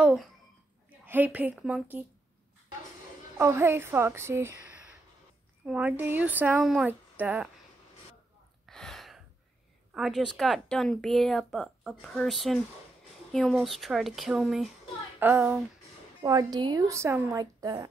Oh, hey, Pink Monkey. Oh, hey, Foxy. Why do you sound like that? I just got done beating up a, a person. He almost tried to kill me. Oh, why do you sound like that?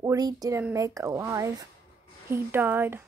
Woody didn't make alive. He died.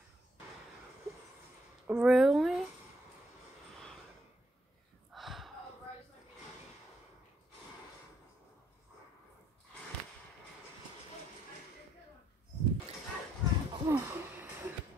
Really?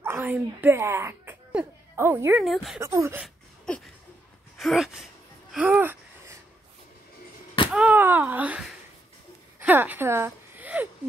I'm back. Oh, you're new. Ah! Ha!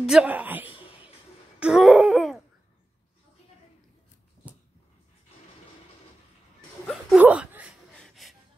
Die!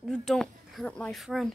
You don't hurt my friend.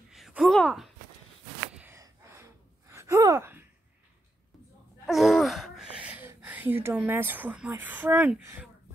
You don't mess with my friend.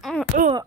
Oh,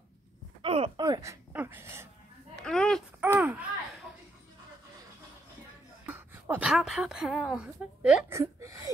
pow, pow, pow.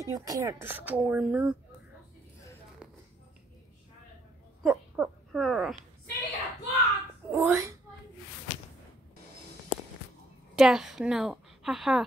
you can't destroy me. What? Death note. Haha.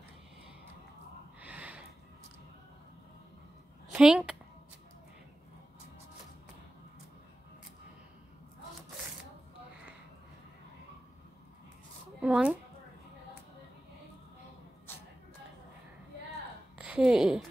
Pink? One. Two.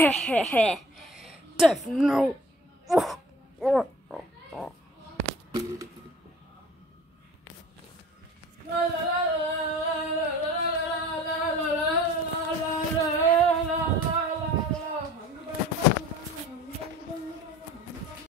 Death note.